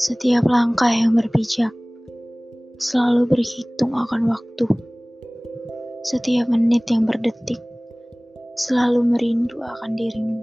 Setiap langkah yang berpijak selalu berhitung akan waktu. Setiap menit yang berdetik selalu merindu akan dirimu.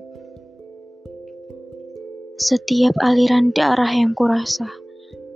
Setiap aliran darah yang kurasa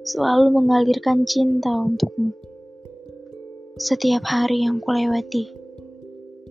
selalu mengalirkan cinta untukmu. Setiap hari yang kulewati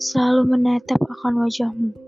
selalu menatap akan wajahmu.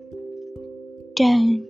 Dan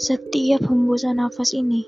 setiap hembusan nafas ini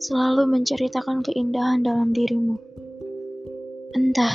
selalu menceritakan keindahan dalam dirimu. Entah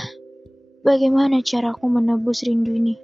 bagaimana caraku menebus rindu ini.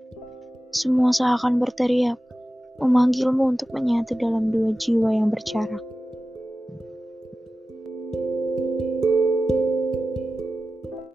Semua seakan berteriak, memanggilmu untuk menyatu dalam dua jiwa yang berjarak.